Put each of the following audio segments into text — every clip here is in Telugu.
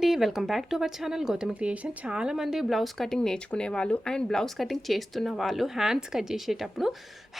అండి welcome back to our channel Gautami creation. చాలామంది బ్లౌజ్ కటింగ్ నేర్చుకునే వాళ్ళు అండ్ బ్లౌజ్ కటింగ్ చేస్తున్న వాళ్ళు హ్యాండ్స్ కట్ చేసేటప్పుడు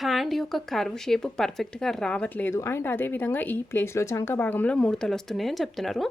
హ్యాండ్ యొక్క కర్వ్ షేప్ పర్ఫెక్ట్గా రావట్లేదు. అండ్ అదేవిధంగా ఈ ప్లేస్లో జంక భాగంలో ముడతలు వస్తున్నాయని చెప్తున్నారు.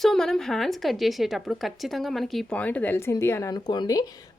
సో మనం హ్యాండ్స్ కట్ చేసేటప్పుడు ఖచ్చితంగా మనకి ఈ పాయింట్ తెలిసింది అని అనుకోండి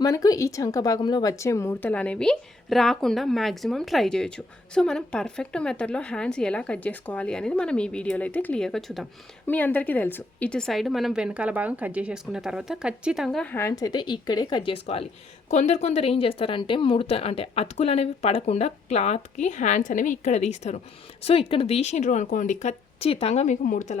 మనకు ఈ చంక భాగంలో వచ్చే ముడతలు అనేవి రాకుండా మ్యాక్సిమం ట్రై చేయొచ్చు. సో మనం పర్ఫెక్ట్ మెథడ్లో హ్యాండ్స్ ఎలా కట్ చేసుకోవాలి అనేది మనం ఈ వీడియోలో అయితే క్లియర్గా చూద్దాం. మీ అందరికీ తెలుసు ఇటు సైడ్ మనం వెనకాల భాగం కట్ చేసేసుకున్న తర్వాత ఖచ్చితంగా హ్యాండ్స్ అయితే ఇక్కడే కట్ చేసుకోవాలి. కొందరు కొందరు ఏం చేస్తారంటే ముడత అంటే అతుకులు అనేవి పడకుండా క్లాత్కి హ్యాండ్స్ అనేవి ఇక్కడ తీస్తారు. సో ఇక్కడ తీసిండ్రు అనుకోండి ఖచ్చితంగా ఖచ్చితంగా మీకు ముడతలు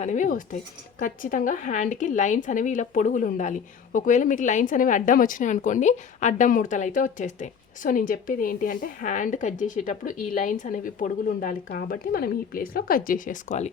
అనేవి వస్తాయి. ఖచ్చితంగా హ్యాండ్కి లైన్స్ అనేవి ఇలా పొడుగులు ఉండాలి. ఒకవేళ మీకు లైన్స్ అనేవి అడ్డం వచ్చినాయి అనుకోండి అడ్డం ముడతలు అయితే వచ్చేస్తాయి. సో నేను చెప్పేది ఏంటి అంటే హ్యాండ్ కట్ చేసేటప్పుడు ఈ లైన్స్ అనేవి పొడుగులు ఉండాలి కాబట్టి మనం ఈ ప్లేస్లో కట్ చేసేసుకోవాలి.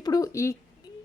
ఇప్పుడు ఈ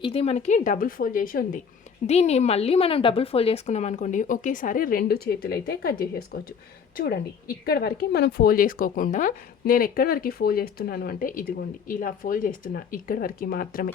ఇది మనకి డబుల్ ఫోల్డ్ చేసి ఉంది. దీన్ని మళ్ళీ మనం డబుల్ ఫోల్డ్ చేసుకున్నాం అనుకోండి ఒకేసారి రెండు చేతులు అయితే కట్ చేసేసుకోవచ్చు. చూడండి ఇక్కడ వరకు మనం ఫోల్డ్ చేసుకోకుండా నేను ఎక్కడి వరకు ఫోల్డ్ చేస్తున్నాను అంటే ఇదిగోండి ఇలా ఫోల్డ్ చేస్తున్నా ఇక్కడ వరకు మాత్రమే.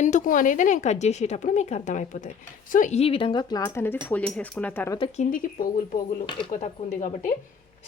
ఎందుకు అనేది నేను కట్ చేసేటప్పుడు మీకు అర్థమైపోతుంది సో ఈ విధంగా క్లాత్ అనేది ఫోల్డ్ చేసేసుకున్న తర్వాత కిందికి పోగులు పోగులు ఎక్కువ తక్కువ ఉంది కాబట్టి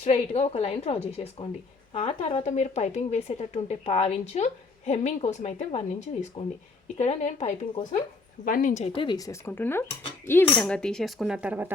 స్ట్రైట్గా ఒక లైన్ డ్రా చేసేసుకోండి. ఆ తర్వాత మీరు పైపింగ్ వేసేటట్టు ఉంటే పావించు హెమ్మింగ్ కోసం అయితే వన్ ఇంచ్ తీసుకోండి. ఇక్కడ నేను పైపింగ్ కోసం వన్ ఇంచ్ అయితే తీసేసుకుంటున్నా. ఈ విధంగా తీసేసుకున్న తర్వాత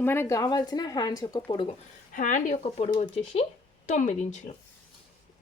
మనకు కావాల్సిన హ్యాండ్స్ యొక్క పొడుగు. హ్యాండ్ యొక్క పొడుగు వచ్చేసి తొమ్మిది ఇంచులు.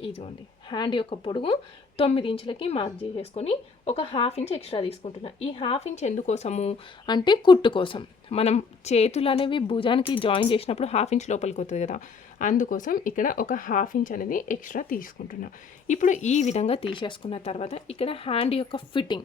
ఇదిగోండి. హ్యాండ్ యొక్క పొడుగు తొమ్మిది ఇంచులకి మార్క్ చేసేసుకొని ఒక హాఫ్ ఇంచ్ ఎక్స్ట్రా తీసుకుంటున్నా. ఈ హాఫ్ ఇంచ్ ఎందుకోసము అంటే కుట్టు కోసం. మనం చేతులు అనేవి భుజానికి జాయిన్ చేసినప్పుడు హాఫ్ ఇంచ్ లోపలికి వస్తుంది కదా. అందుకోసం ఇక్కడ ఒక హాఫ్ ఇంచ్ అనేది ఎక్స్ట్రా తీసుకుంటున్నా. ఇప్పుడు ఈ విధంగా తీసేసుకున్న తర్వాత ఇక్కడ హ్యాండ్ యొక్క ఫిట్టింగ్.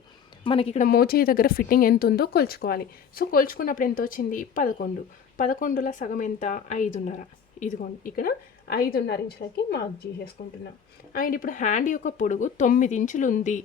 మనకి ఇక్కడ మోచేయి దగ్గర ఫిట్టింగ్ ఎంత ఉందో కొలుచుకోవాలి. సో కొలుచుకున్నప్పుడు ఎంత వచ్చింది పదకొండు. పదకొండుల సగం ఎంత? ఐదున్నర. ఇదిగోండి ఇక్కడ ఐదున్నర ఇంచులకి మార్క్ చేసేసుకుంటున్నాం. అండ్ ఇప్పుడు హ్యాండ్ యొక్క పొడుగు తొమ్మిది ఇంచులు ఉంది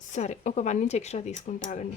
సరే ఒక వన్ ఇంచ్ ఎక్స్ట్రా తీసుకుంటా ఆగండి.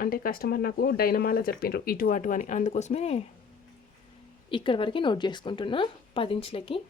అంటే కస్టమర్ నాకు డైనమాలో జరిపినారు ఇటు అటు అని. అందుకోసమే ఇక్కడ వరకు నోట్ చేసుకుంటున్నా. పది ఇంచులకి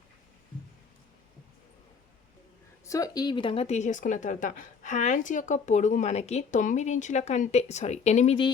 సో ఈ విధంగా తీసేసుకున్న తర్వాత హ్యాండ్స్ యొక్క పొడుగు మనకి తొమ్మిది ఇంచుల కంటే సారీ ఎనిమిది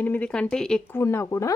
ఎనిమిది కంటే ఎక్కువ ఉన్నా కూడా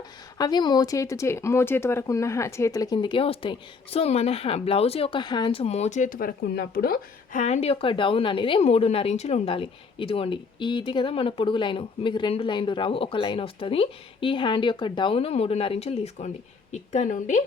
అవి మోచేతి చే మోచేతి వరకు ఉన్న చేతుల కిందకే వస్తాయి. సో మన హ్యా బ్లౌజ్ యొక్క హ్యాండ్స్ మోచేతి వరకు ఉన్నప్పుడు హ్యాండ్ యొక్క డౌన్ అనేది మూడున్నర ఇంచులు ఉండాలి. ఇదిగోండి ఇది కదా మన పొడుగు లైను. మీకు రెండు లైన్లు రావు ఒక లైన్ వస్తుంది. ఈ హ్యాండ్ యొక్క డౌన్ మూడున్నర ఇంచులు తీసుకోండి. ఇక్కడ నుండి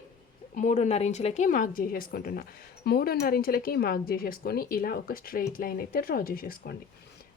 మూడున్నర ఇంచులకి మార్క్ చేసేసుకుంటున్నా. మూడున్నర ఇంచులకి మార్క్ చేసేసుకొని ఇలా ఒక స్ట్రెయిట్ లైన్ అయితే డ్రా చేసేసుకోండి.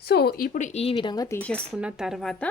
సో ఇప్పుడు ఈ విధంగా తీసేసుకున్న తర్వాత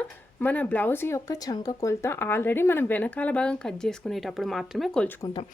మన బ్లౌజ్ యొక్క చంక కొలత ఆల్రెడీ మనం వెనకాల భాగం కట్ చేసుకునేటప్పుడు మాత్రమే కొలుచుకుంటాం.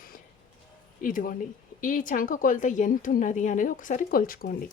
ఇదిగోండి ఈ చంక కొలత ఎంత ఉన్నది అనేది ఒకసారి కొలుచుకోండి.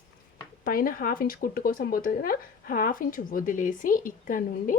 పైన హాఫ్ ఇంచ్ కుట్టు కోసం పోతుంది కదా హాఫ్ ఇంచ్ వదిలేసి ఇక్కడ నుండి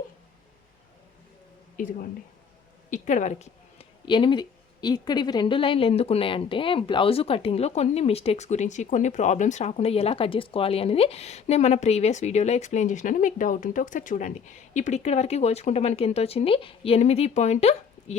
ఇదిగోండి ఇక్కడ వరకు. ఎనిమిది ఇక్కడ ఇవి రెండు లైన్లు ఎందుకు ఉన్నాయంటే బ్లౌజ్ కటింగ్లో కొన్ని మిస్టేక్స్ గురించి కొన్ని ప్రాబ్లమ్స్ రాకుండా ఎలా కట్ చేసుకోవాలి అనేది నేను మన ప్రీవియస్ వీడియోలో ఎక్స్ప్లెయిన్ చేసినాను. మీకు డౌట్ ఉంటే ఒకసారి చూడండి. ఇప్పుడు ఇక్కడ వరకు కోల్చుకుంటే మనకి ఎంత వచ్చింది? ఎనిమిది పాయింట్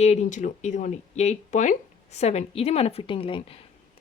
ఏడు ఇంచులు. ఇదిగోండి ఎయిట్ పాయింట్ సెవెన్. ఇది మన fitting line.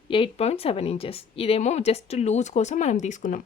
Eight point seven inches. ఇదేమో జస్ట్ లూజ్ కోసం మనం తీసుకున్నాం.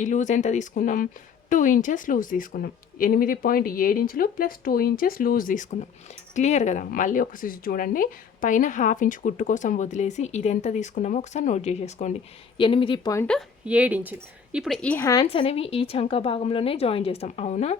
ఈ లూజ్ ఎంత తీసుకున్నాం? టూ ఇంచెస్ లూజ్ తీసుకున్నాం. ఎనిమిది పాయింట్ ఏడు ఇంచులు ప్లస్ టూ ఇంచెస్ లూజ్ తీసుకున్నాం. క్లియర్ కదా? మళ్ళీ ఒకసారి చూడండి. పైన హాఫ్ ఇంచ్ కుట్టు కోసం వదిలేసి ఇది ఎంత తీసుకున్నామో ఒకసారి నోట్ చేసేసుకోండి. ఎనిమిది పాయింట్ ఏడు ఇంచులు. ఇప్పుడు ఈ హ్యాండ్స్ అనేవి ఈ చంక భాగంలోనే జాయిన్ చేస్తాం. అవునా?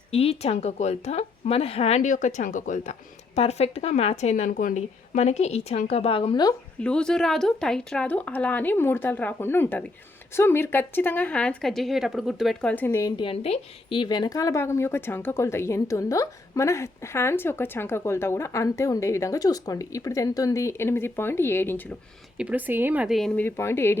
ఈ చంక కొలత మన హ్యాండ్ యొక్క చంక కొలత పర్ఫెక్ట్గా మ్యాచ్ అయింది అనుకోండి మనకి ఈ చంక భాగంలో లూజు రాదు టైట్ రాదు అలా అని ముడతలు రాకుండా ఉంటుంది. సో మీరు ఖచ్చితంగా హ్యాండ్స్ కట్ చేసేటప్పుడు గుర్తుపెట్టుకోవాల్సింది ఏంటి అంటే ఈ వెనకాల భాగం యొక్క చంక కొలత ఎంత ఉందో మన హ్యాండ్స్ యొక్క చంక కొలత కూడా అంతే ఉండే విధంగా చూసుకోండి. ఇప్పుడు ఎంత ఉంది? ఎనిమిది పాయింట్ ఏడు ఇంచులు. ఇప్పుడు సేమ్ అదే ఎనిమిది పాయింట్ ఏడు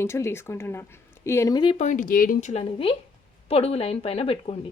ఇంచులు తీసుకుంటున్నాం. ఈ ఎనిమిది పాయింట్ ఏడు ఇంచులు అనేది పొడుగు లైన్ పైన పెట్టుకోండి.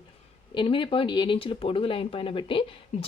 ఎనిమిది పాయింట్ ఏడు ఇంచులు పొడుగు లైన్ పైన పెట్టి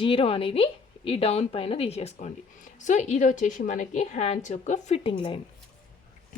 జీరో అనేది ఈ డౌన్ పైన తీసేసుకోండి. సో ఇది వచ్చేసి మనకి హ్యాండ్స్ యొక్క ఫిట్టింగ్ లైన్.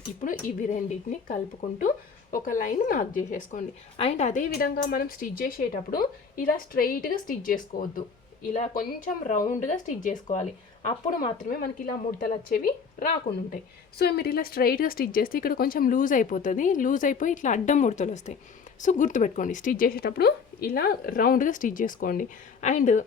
ఇప్పుడు ఇవి రెండింటిని కలుపుకుంటూ ఒక లైన్ మార్క్ చేసేసుకోండి. అండ్ అదే విధంగా మనం స్టిచ్ చేసేటప్పుడు ఇలా స్ట్రైట్గా స్టిచ్ చేసుకోవద్దు. ఇలా కొంచెం రౌండ్గా స్టిచ్ చేసుకోవాలి. అప్పుడు మాత్రమే మనకి ఇలా ముడతలు వచ్చేవి రాకుండా ఉంటాయి. సో మీరు ఇలా స్ట్రైట్గా స్టిచ్ చేస్తే ఇక్కడ కొంచెం లూజ్ అయిపోతుంది. లూజ్ అయిపోయి ఇట్లా అడ్డం ముడతలు వస్తాయి. సో గుర్తుపెట్టుకోండి. స్టిచ్ చేసేటప్పుడు ఇలా రౌండ్గా స్టిచ్ చేసుకోండి. అండ్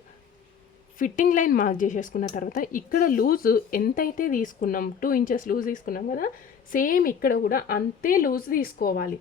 ఫిట్టింగ్ లైన్ మార్క్ చేసేసుకున్న తర్వాత ఇక్కడ లూజ్ ఎంతైతే తీసుకున్నాం టూ ఇంచెస్ లూజ్ తీసుకున్నాం కదా సేమ్ ఇక్కడ కూడా అంతే లూజ్ తీసుకోవాలి.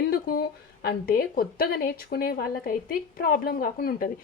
ఎందుకు? అంటే కొత్తగా నేర్చుకునే వాళ్ళకైతే ప్రాబ్లం కాకుండా ఉంటుంది.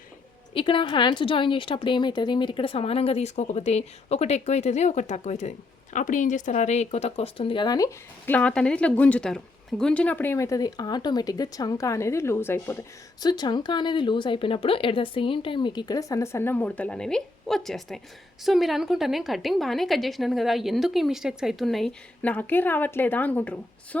ఇక్కడ హ్యాండ్స్ జాయిన్ చేసేటప్పుడు ఏమవుతుంది మీరు ఇక్కడ సమానంగా తీసుకోకపోతే ఒకటి ఎక్కువ అవుతుంది ఒకటి తక్కువ అవుతుంది అప్పుడు ఏం చేస్తారు? అరే ఎక్కువ తక్కువ వస్తుంది కదా అని క్లాత్ అనేది ఇట్లా గుంజుతారు. గుంజినప్పుడు ఏమవుతుంది ఆటోమేటిక్గా చంక అనేది లూజ్ అయిపోతుంది. సో చంక అనేది లూజ్ అయిపోయినప్పుడు ఎట్ ద సేమ్ టైం మీకు ఇక్కడ సన్న సన్న ముడతలు అనేవి వచ్చేస్తాయి. సో మీరు అనుకుంటారు నేను కటింగ్ బాగానే కట్ చేసినాను కదా ఎందుకు ఈ మిస్టేక్స్ అవుతున్నాయి నాకే రావట్లేదా? అనుకుంటారు. సో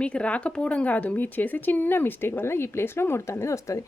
మీకు రాకపోవడం కాదు. మీరు చేసే చిన్న మిస్టేక్ వల్ల ఈ ప్లేస్లో ముడత అనేది వస్తుంది.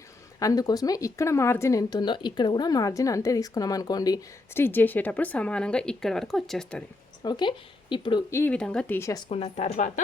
అందుకోసమే ఇక్కడ మార్జిన్ ఎంత ఉందో ఇక్కడ కూడా మార్జిన్ అంతే తీసుకున్నాం అనుకోండి. స్టిచ్ చేసేటప్పుడు సమానంగా ఇక్కడ వరకు వచ్చేస్తుంది. ఓకే ఇప్పుడు ఈ విధంగా తీసేసుకున్న తర్వాత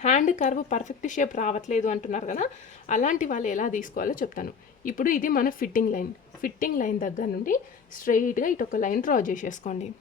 హ్యాండ్ కర్వ్ పర్ఫెక్ట్ షేప్ రావట్లేదు అంటున్నారు కదా అలాంటి వాళ్ళు ఎలా తీసుకోవాలో చెప్తాను. ఇప్పుడు ఇది మన ఫిట్టింగ్ లైన్. ఫిట్టింగ్ లైన్ దగ్గర నుండి స్ట్రైట్గా ఇటు ఒక లైన్ డ్రా చేసేసుకోండి.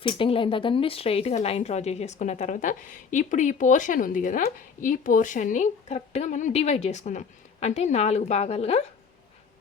ఫిట్టింగ్ లైన్ దగ్గర నుండి స్ట్రైట్గా లైన్ డ్రా చేసేసుకున్న తర్వాత ఇప్పుడు ఈ పోర్షన్ ఉంది కదా ఈ పోర్షన్ని కరెక్ట్గా మనం డివైడ్ చేసుకుందాం. అంటే నాలుగు భాగాలుగా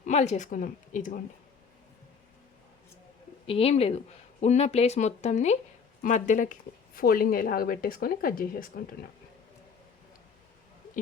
మలిచేసుకుందాం. ఇదిగోండి. ఏం లేదు. ఉన్న ప్లేస్ మొత్తంని మధ్యలోకి ఫోల్డింగ్ ఇలాగ పెట్టేసుకొని కట్ చేసేసుకుంటున్నాం.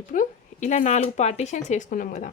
ఇప్పుడు ఇలా నాలుగు పార్టీషన్స్ వేసుకున్నాం కదా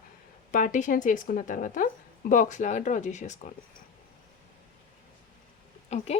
పార్టీషన్స్ వేసుకున్న తర్వాత బాక్స్ లాగా డ్రా చేసేసుకోండి. ఓకే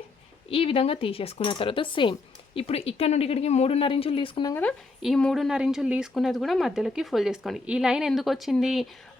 ఈ విధంగా తీసేసుకున్న తర్వాత సేమ్ ఇప్పుడు ఇక్కడ నుండి ఇక్కడికి మూడున్నర ఇంచులు తీసుకున్నాం కదా ఈ మూడున్నర ఇంచులు తీసుకున్నది కూడా మధ్యలోకి ఫోల్డ్ చేసుకోండి. ఈ లైన్ ఎందుకు వచ్చింది?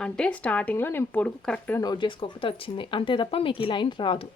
అంటే స్టార్టింగ్లో నేను పొడుగు కరెక్ట్గా నోట్ చేసుకోకపోతే వచ్చింది. అంతే తప్ప మీకు ఈ లైన్ రాదు.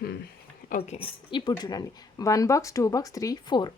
Hmm. ఓకే ఇప్పుడు చూడండి. One box two box three four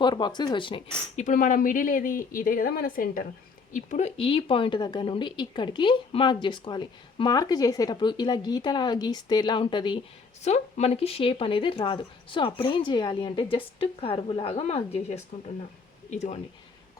four boxes వచ్చినాయి. ఇప్పుడు మన మిడిల్ ఏది? ఇదే కదా మన సెంటర్. ఇప్పుడు ఈ పాయింట్ దగ్గర నుండి ఇక్కడికి మార్క్ చేసుకోవాలి. మార్క్ చేసేటప్పుడు ఇలా గీతలా గీస్తే ఎలా ఉంటుంది? సో మనకి షేప్ అనేది రాదు. సో అప్పుడు ఏం చేయాలి అంటే జస్ట్ కర్వ్ లాగా మార్క్ చేసేసుకుంటున్నాం. ఇదిగోండి.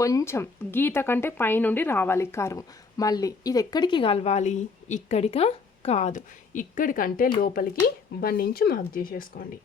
కొంచెం గీత కంటే పైనుండి రావాలి కర్వ్. మళ్ళీ ఇది ఎక్కడికి కలవాలి? ఇక్కడికా? కాదు. ఇక్కడికంటే లోపలికి వన్ ఇంచ్ మార్క్ చేసేసుకోండి.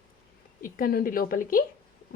ఇక్కడ నుండి లోపలికి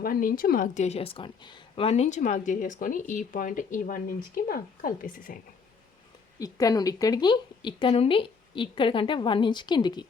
వన్ ఇంచ్ మార్క్ చేసేసుకోండి వన్ ఇంచ్ మార్క్ చేసేసుకొని ఈ పాయింట్ ఈ వన్ ఇంచ్కి మార్క్ కలిపేసేసేయండి. ఇక్కడ నుండి ఇక్కడికి ఇక్కడ నుండి ఇక్కడికంటే వన్ ఇంచ్ కిందికి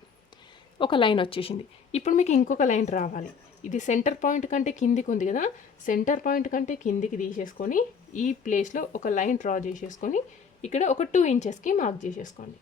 ఒక లైన్ వచ్చేసింది. ఇప్పుడు మీకు ఇంకొక లైన్ రావాలి. ఇది సెంటర్ పాయింట్ కంటే కిందికి ఉంది కదా సెంటర్ పాయింట్ కంటే కిందికి తీసేసుకొని ఈ ప్లేస్లో ఒక లైన్ డ్రా చేసేసుకొని ఇక్కడ ఒక టూ ఇంచెస్కి మార్క్ చేసేసుకోండి.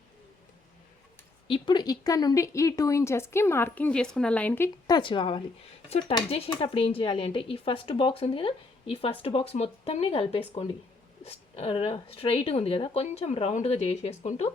ఇప్పుడు ఇక్కడ నుండి ఈ టూ ఇంచెస్కి మార్కింగ్ చేసుకున్న లైన్కి టచ్ కావాలి. సో టచ్ చేసేటప్పుడు ఏం చేయాలి అంటే ఈ ఫస్ట్ బాక్స్ ఉంది కదా ఈ ఫస్ట్ బాక్స్ మొత్తంని కలిపేసుకోండి. స్ట్రైట్గా ఉంది కదా కొంచెం రౌండ్గా చేసేసుకుంటూ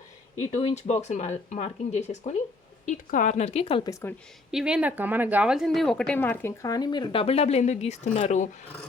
ఈ టూ ఇంచ్ బాక్స్ని మార్కింగ్ చేసేసుకొని ఇటు కార్నర్కి కలిపేసుకోండి. ఇవేందక్క మనకు కావాల్సింది ఒకటే మార్కింగ్ కానీ మీరు డబుల్ డబుల్ ఎందుకు గీస్తున్నారు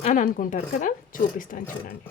అని అనుకుంటారు కదా చూపిస్తాను చూడండి.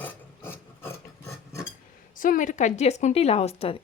సో మీరు కట్ చేసుకుంటే ఇలా వస్తుంది.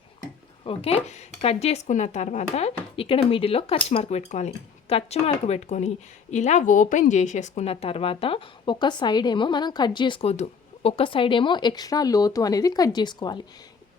ఓకే? కట్ చేసుకున్న తర్వాత ఇక్కడ మిడిల్లో కచ్ మార్క్ పెట్టుకోవాలి. కచ్ మార్క్ పెట్టుకొని ఇలా ఓపెన్ చేసేసుకున్న తర్వాత ఒక సైడ్ ఏమో మనం కట్ చేసుకోవద్దు. ఒక సైడ్ ఏమో ఎక్స్ట్రా లోతు అనేది కట్ చేసుకోవాలి.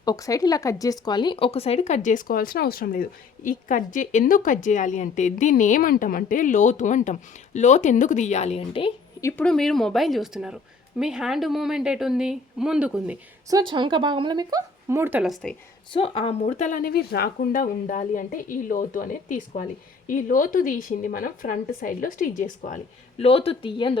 ఒక సైడ్ ఇలా కట్ చేసుకోవాలి ఒక సైడ్ కట్ చేసుకోవాల్సిన అవసరం లేదు. ఈ కట్ చే ఎందుకు కట్ చేయాలి అంటే దీన్ని ఏమంటామంటే లోతు అంటాం. లోతు ఎందుకు తీయాలి అంటే ఇప్పుడు మీరు మొబైల్ చూస్తున్నారు. మీ హ్యాండ్ మూమెంట్ ఎటు ఉంది ముందుకుంది. సో చంక భాగంలో మీకు ముడతలు వస్తాయి సో ఆ ముడతలు అనేవి రాకుండా ఉండాలి అంటే ఈ లోతు అనేది తీసుకోవాలి. ఈ లోతు తీసింది మనం ఫ్రంట్ సైడ్లో స్టిచ్ చేసుకోవాలి. లోతు తీయంది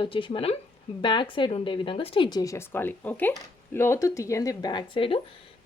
వచ్చేసి మనం బ్యాక్ సైడ్ ఉండే విధంగా స్టిచ్ చేసేసుకోవాలి. ఓకే? లోతు తీయంది బ్యాక్ సైడ్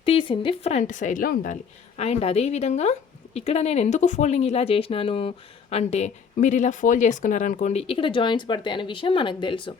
తీసింది ఫ్రంట్ సైడ్లో ఉండాలి. అండ్ అదేవిధంగా ఇక్కడ నేను ఎందుకు ఫోల్డింగ్ ఇలా చేసినాను? అంటే మీరు ఇలా ఫోల్డ్ చేసుకున్నారనుకోండి ఇక్కడ జాయింట్స్ పడతాయి అనే విషయం మనకు తెలుసు.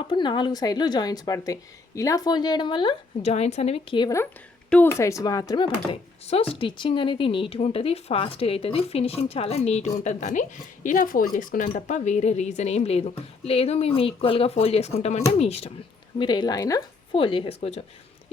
అప్పుడు నాలుగు సైడ్లో జాయింట్స్ పడతాయి. ఇలా ఫోల్డ్ చేయడం వల్ల జాయింట్స్ అనేవి కేవలం టూ సైడ్స్ మాత్రమే పడతాయి. సో స్టిచ్చింగ్ అనేది నీట్గా ఉంటుంది ఫాస్ట్గా అవుతుంది ఫినిషింగ్ చాలా నీట్గా ఉంటుంది దాన్ని ఇలా ఫోల్డ్ చేసుకున్నాను తప్ప వేరే రీజన్ ఏం లేదు. లేదు మేము ఈక్వల్గా ఫోల్డ్ చేసుకుంటామంటే మీ ఇష్టం. మీరు ఎలా అయినా ఫోల్డ్ చేసేసుకోవచ్చు.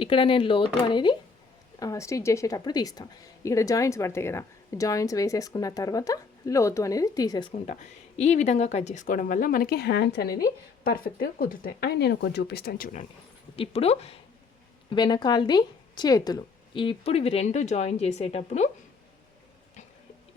ఇక్కడ నేను లోతు అనేది స్టిచ్ చేసేటప్పుడు తీస్తాను ఇక్కడ జాయింట్స్ పడతాయి కదా. జాయింట్స్ వేసేసుకున్న తర్వాత లోతు అనేది తీసేసుకుంటా. ఈ విధంగా కట్ చేసుకోవడం వల్ల మనకి హ్యాండ్స్ అనేది పర్ఫెక్ట్గా కుదురుతాయి. అండ్ నేను ఒకటి చూపిస్తాను చూడండి. ఇప్పుడు వెనకాలది చేతులు. ఇప్పుడు ఇవి రెండు జాయిన్ చేసేటప్పుడు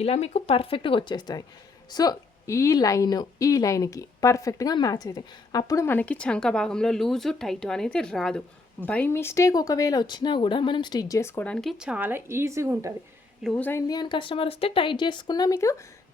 ఇలా మీకు పర్ఫెక్ట్గా వచ్చేస్తాయి. సో ఈ లైన్ ఈ లైన్కి పర్ఫెక్ట్గా మ్యాచ్ అవుతాయి. అప్పుడు మనకి చంక భాగంలో లూజు టైట్ అనేది రాదు. బై మిస్టేక్ ఒకవేళ వచ్చినా కూడా మనం స్టిచ్ చేసుకోవడానికి చాలా ఈజీగా ఉంటుంది. లూజ్ అయింది అని కస్టమర్ వస్తే టైట్ చేసుకున్నా మీకు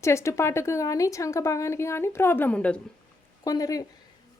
చెస్ట్ పార్ట్కి కానీ చంక భాగానికి కానీ ప్రాబ్లం ఉండదు. కొందరు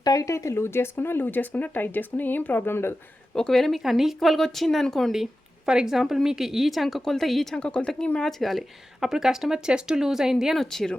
టైట్ అయితే లూజ్ చేసుకున్నా లూజ్ చేసుకున్నా టైట్ చేసుకున్నా ఏం ప్రాబ్లం ఉండదు. ఒకవేళ మీకు అన్ని ఈక్వల్గా వచ్చింది అనుకోండి ఫర్ ఎగ్జాంపుల్ మీకు ఈ చంక కొలత ఈ చంక కొలతకి మ్యాచ్ కాలి. అప్పుడు కస్టమర్ చెస్ట్ లూజ్ అయింది అని వచ్చిర్రు.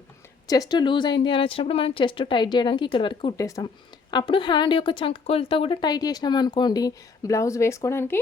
చెస్ట్ లూజ్ అయింది అని వచ్చినప్పుడు మనం చెస్ట్ టైట్ చేయడానికి ఇక్కడ వరకు కుట్టేస్తాం. అప్పుడు హ్యాండ్ యొక్క చంక కొలత కూడా టైట్ చేసినాం అనుకోండి బ్లౌజ్ వేసుకోవడానికి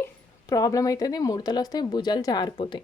ప్రాబ్లం అవుతుంది ముడతలు వస్తాయి భుజాలు జారిపోతాయి.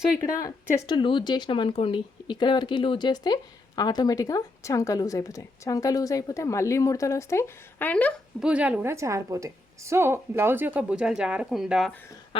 సో ఇక్కడ చెస్ట్ లూజ్ చేసినాం అనుకోండి ఇక్కడ వరకు లూజ్ చేస్తే ఆటోమేటిక్గా చంక లూజ్ అయిపోతాయి. చంక లూజ్ అయిపోతే మళ్ళీ ముడతలు వస్తాయి అండ్ భుజాలు కూడా జారిపోతాయి. సో బ్లౌజ్ యొక్క భుజాలు జారకుండా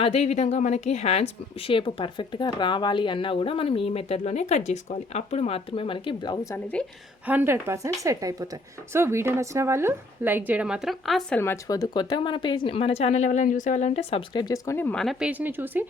అదేవిధంగా మనకి హ్యాండ్స్ షేప్ పర్ఫెక్ట్గా రావాలి అన్నా కూడా మనం ఈ మెథడ్లోనే కట్ చేసుకోవాలి. అప్పుడు మాత్రమే మనకి బ్లౌజ్ అనేది హండ్రెడ్ పర్సెంట్ సెట్ అయిపోతాయి. సో వీడియో నచ్చిన వాళ్ళు లైక్ చేయడం మాత్రం అస్సలు మర్చిపోద్దు కొత్తగా మన పేజ్ని మన ఛానల్ ఎవరైనా చూసే వాళ్ళంటే సబ్స్క్రైబ్ చేసుకోండి. మన పేజ్ని చూసి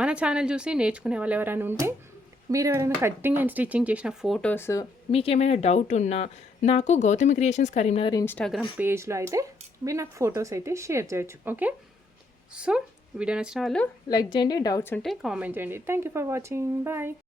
మన ఛానల్ చూసి నేర్చుకునే వాళ్ళు ఎవరైనా ఉంటే మీరు ఎవరైనా కటింగ్ అండ్ స్టిచ్చింగ్ చేసిన ఫొటోస్ మీకేమైనా డౌట్ ఉన్నా నాకు గౌతమి క్రియేషన్స్ కరీంనగర్ ఇన్స్టాగ్రామ్ పేజ్లో అయితే మీరు నాకు ఫొటోస్ అయితే షేర్ చేయొచ్చు ఓకే? సో వీడియో నచ్చిన వాళ్ళు లైక్ చేయండి డౌట్స్ ఉంటే కామెంట్ చేయండి. Thank you for watching bye